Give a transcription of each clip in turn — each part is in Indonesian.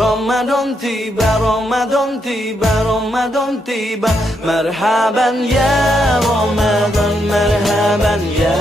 Ramadan tiba, Ramadan tiba, Ramadan tiba. Marhaban ya Ramadan, marhaban ya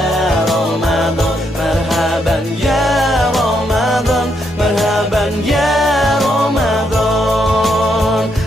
Ramadan. Marhaban ya Ramadan, marhaban ya Ramadan.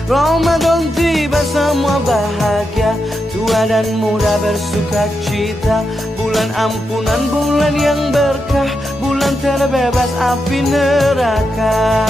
Ramadan tiba semua bahagia. Tua dan muda bersuka cita. Bulan ampunan, bulan yang berkah. Bulan terbebas api neraka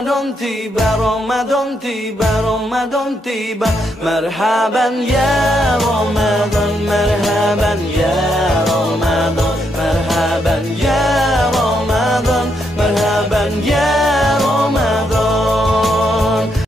Ramadan tiba, Ramadan tiba, Ramadan tiba Marhaban ya Ramadan, marhaban ya Ramadan Marhaban ya Ramadan, marhaban ya